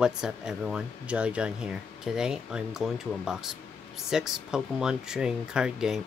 What's up everyone, Jolly Jon here. Today I'm going to unbox 6 Pokemon trading card game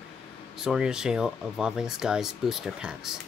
Sword and Shield Evolving Skies booster packs.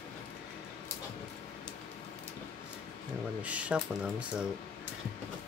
Now let me shuffle them so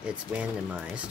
it's randomized.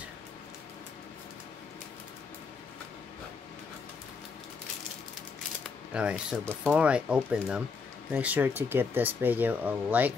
Alright, so before I open them, make sure to give this video a like,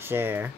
share,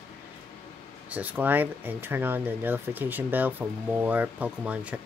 subscribe, and turn on the notification bell for more Pokemon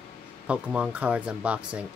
Pokemon cards unboxing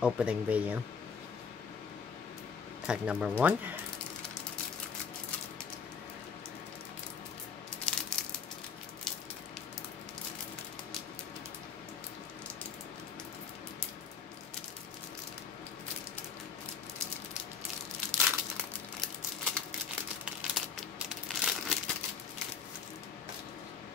opening video. Pack number one.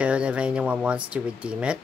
Code if anyone wants to redeem it.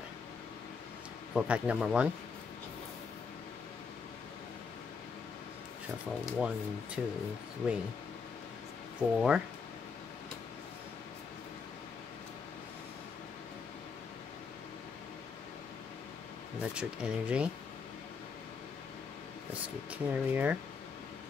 For pack number one. Shuffle one, two, three, four. Electric Energy, Rescue Carrier,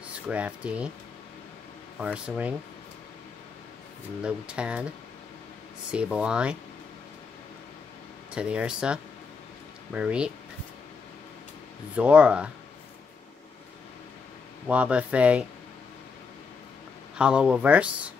Scrafty, Arsoring, Lotad, Sableye, Teddiursa, Mareep, Zora, Wobbuffet, Holo Reverse,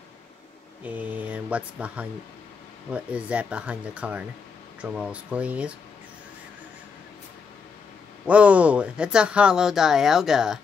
and what's behind, what is that behind the card? Drumrolls please. Whoa, it's a Holo Dialga.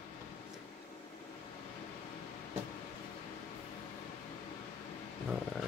Uh,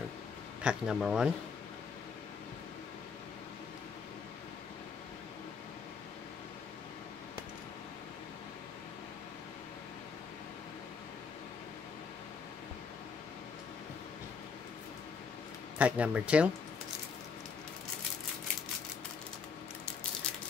pack number one. Pack number two.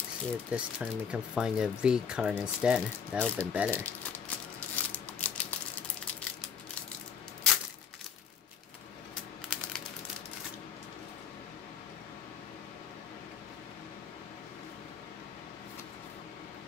See if this time we can find a V card instead. That would have been better.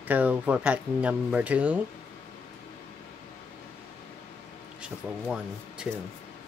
Go for pack number two. Shuffle one, two,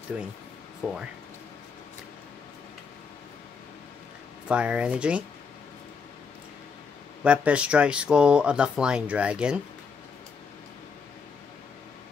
three, four. Fire Energy. Weapon Strike Skull of the Flying Dragon.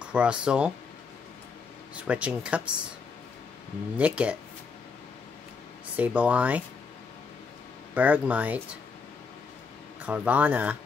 Crustle. Switching Cups. Nickit. Sableye. Bergmite. Carvanha.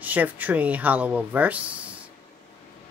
Shift Tree Holo Reverse.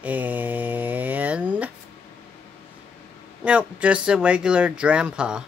And... Nope, just a regular Drampa.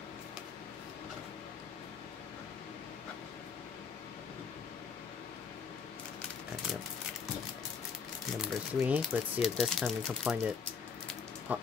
Number three. Let's see if this time we can find it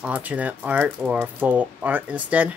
alternate art or full art instead.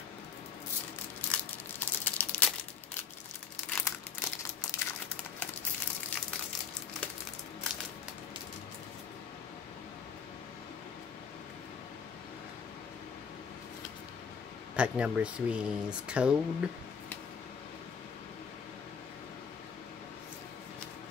Pack number three is code.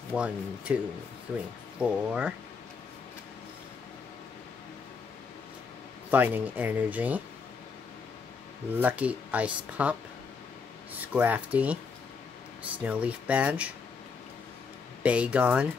One, two, three, four. Fighting Energy, Lucky Ice Pop, Scrafty, Snowleaf Badge, Bagon,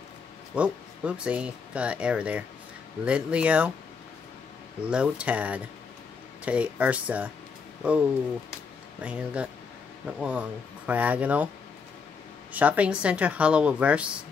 whoa, whoopsie, got an error there, Litleo, Lotad, Teddy Ursa, whoa, my hand got not long, Cragganol, Shopping Center Holo Reverse,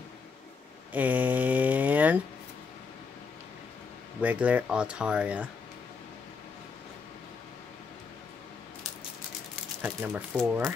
and regular Altaria. Pack number four.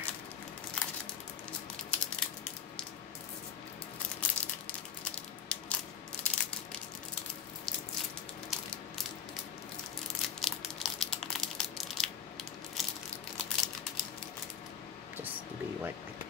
Just to be right back.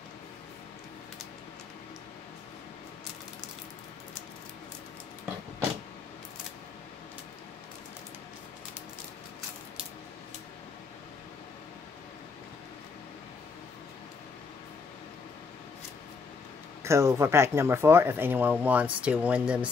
Code for pack number 4 if anyone wants to win them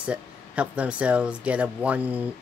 help themselves get a 1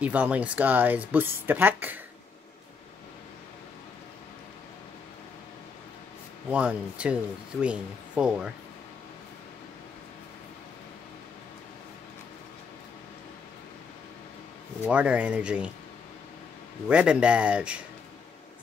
Evolving Skies booster pack. One, two, three, four. Water Energy. Ribbon Badge.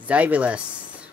Zybulus.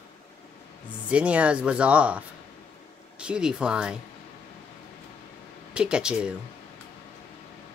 Zinnia's was off. Cutiefly. Pikachu.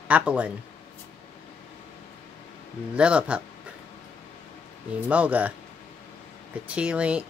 Applin. Lillipup. Emolga, Petilil.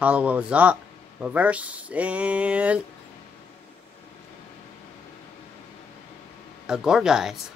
Holo Zot. Reverse. And... A Gourgeist.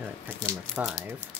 Alright, pack number five.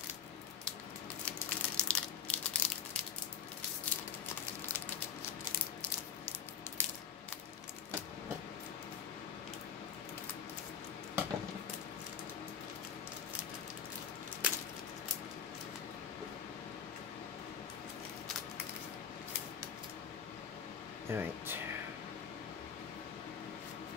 Alright.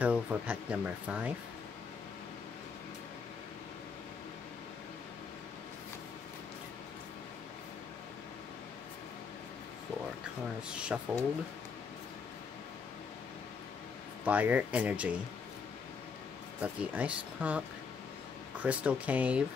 Go for pack number five. Four cards shuffled. Fire Energy. Lucky Ice Pop. Crystal Cave.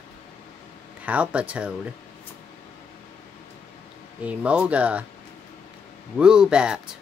Palpitoad. Emolga. Rubat,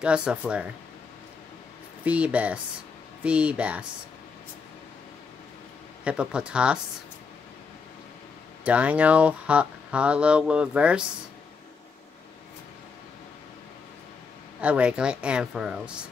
Gossifleur, Phoebus, Feebas, Hippopotas, Dino Ho Holo Reverse, Awakening Ampharos.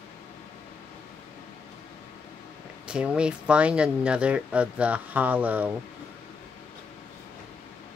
Can we find another of the holo?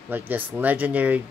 Like this legendary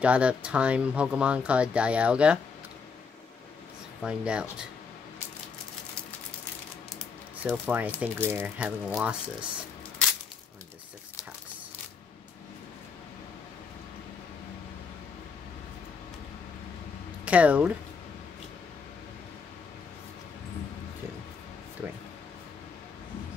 got a time Pokemon called Dialga? Let's find out. So far, I think we're having losses on the six packs. Code. Two, three,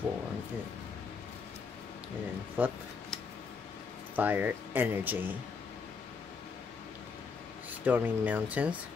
four, and, and flip. Fire energy. Stormy Mountains,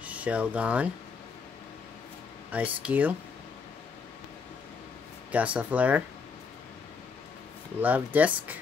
Shelgon, Ice Cube, Gossifleur, Disc,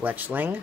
Fletchling,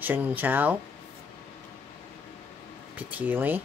Chinchou, Petilil,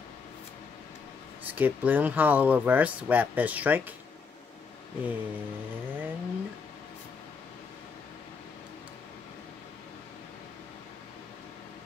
Skip Bloom, Holo Reverse, Rapid Strike, and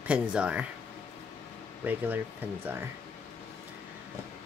Pinsir. Regular Pinsir.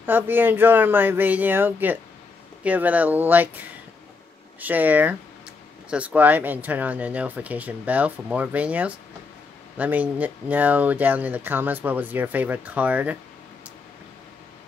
Hope you enjoyed my video. Get, give it a like, share, subscribe, and turn on the notification bell for more videos. Let me know down in the comments what was your favorite card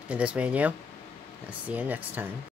in this video. I'll see you next time.